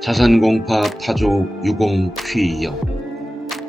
자산공파 파조 유공 휘영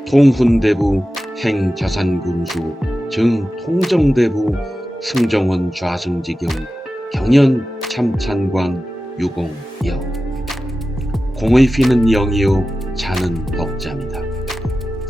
통훈대부 행자산군수 증통정대부 승정원 좌승지경 경연 참찬광 유공영 공의 피는 영이요 자는 법자입니다.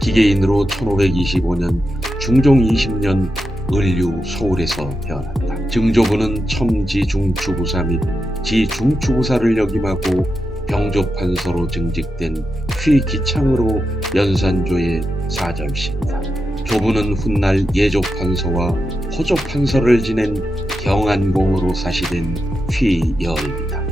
기계인으로 1525년 중종 20년 을류 서울에서 태어났다. 증조부는 첨지중추부사 및 지중추부사를 역임하고 병조판서로 증직된 휘기창으로 연산조의 사절시이다. 조부는 훗날 예조판서와 호조판서를 지낸 경안공으로 사시된 휘여입니다.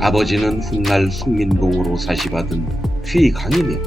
아버지는 훗날 숙민공으로 사시받은 휘강이며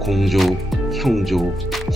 공조, 형조,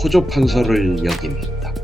호조판서를 역임했다.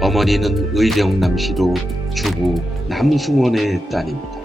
어머니는 의령남시도 주부 남승원의 딸입니다.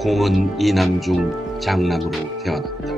공은 이남중 장남으로 태어났다.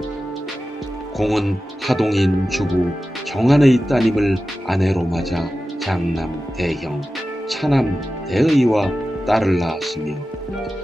공은 하동인 주부 정한의 따님을 아내로 맞아 장남 대형, 차남 대의와 딸을 낳았으며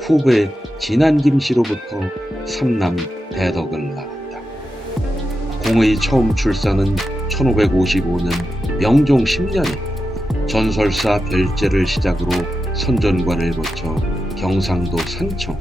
후배 진안김씨로부터 삼남 대덕을 낳았다. 공의 처음 출산은 1555년 명종 10년에 전설사 별제를 시작으로 선전관을 거쳐 경상도 산청,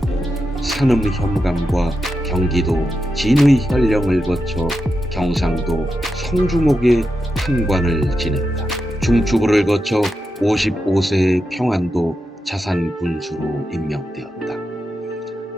산음 현감과 경기도 진의 현령을 거쳐 경상도 성주목의 한관을 지냈다. 중추부를 거쳐 55세의 평안도 자산군수로 임명되었다.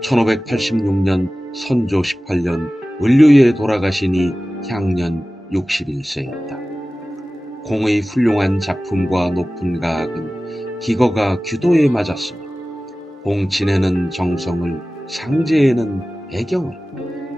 1586년 선조 18년 을류에 돌아가시니 향년 61세였다. 공의 훌륭한 작품과 높은 가학은 기거가 규도에 맞았으며 봉친에는 정성을 상제에는 애경을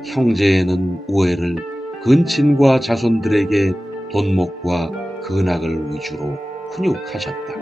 형제에는 우애를 근친과 자손들에게 돈목과 근학을 위주로 훈육하셨다.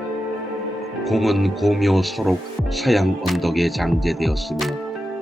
공은 고묘 서록 서양 언덕에 장제되었으며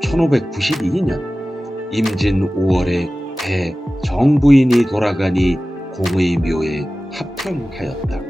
1592년 임진 5월에 배 정부인이 돌아가니 공의 묘에 합평하였다.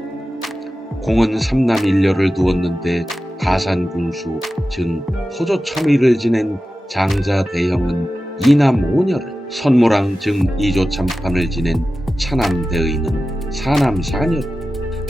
공은 삼남 일녀를 두었는데 가산군수 즉 호조첨의를 지낸 장자 대형은 이남 오녀를 선모랑 즉 이조 참판을 지낸 차남 대의는 사남 사녀를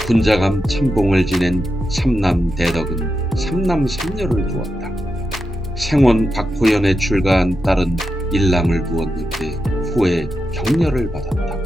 군자감 참봉을 지낸 삼남 대덕은 삼남 삼녀를 두었다. 생원 박호연에 출가한 딸은 일남을 두었는데 후에 격려를 받았다.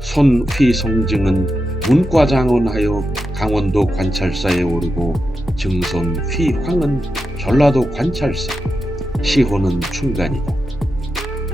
손휘성증은 문과장원하여 강원도 관찰사에 오르고 증손 휘황은 전라도 관찰사, 시호는 충간이다.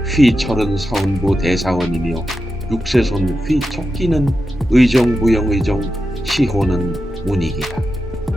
휘철은 사원부 대사원이며 육세손 휘척기는 의정부영의정, 시호는 문익이다.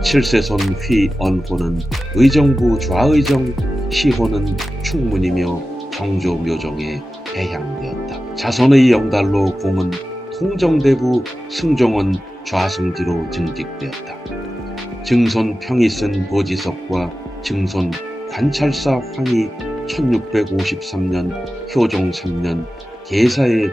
칠세손 휘언호는 의정부 좌의정, 시호는 충문이며 정조묘정에 배향되었다. 자선의 영달로 공은 통정대부 승정원 좌승지로 증직되었다. 증손 평이 쓴 보지석과 증손 관찰사 황이 1653년 효종 3년 계사에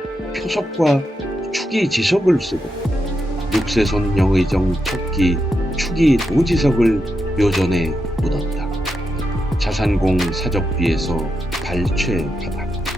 표석과 축이 지석을 쓰고 육세손 영의정 척기 축이 도지석을 묘전에 묻었다. 자산공 사적비에서 발췌하다.